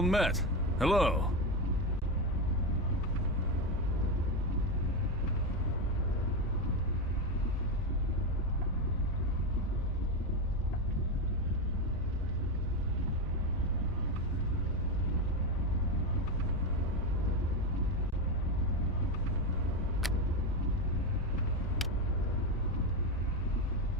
Well met. Hello.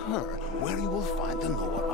Her where you will find the knower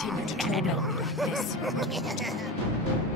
continue to torment me this?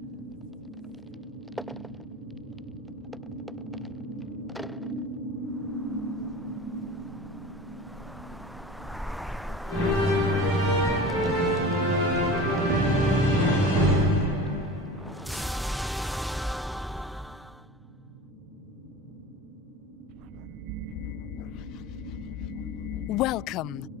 Welcome.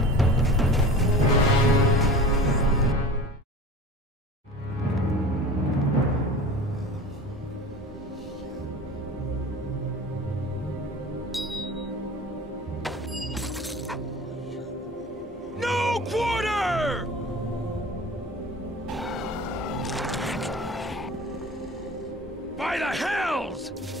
By the hells!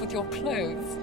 With your clothes.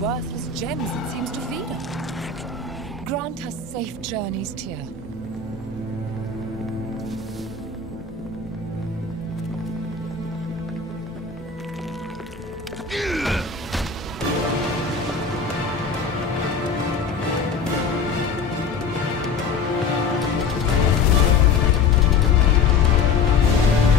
Worthless gems it seems to feed on. Grant us safe journeys, Tyr.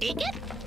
Dig it?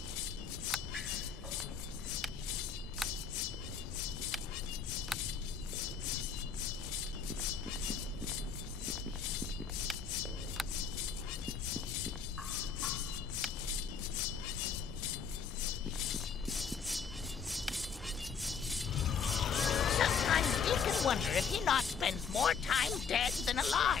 Time dead than alive.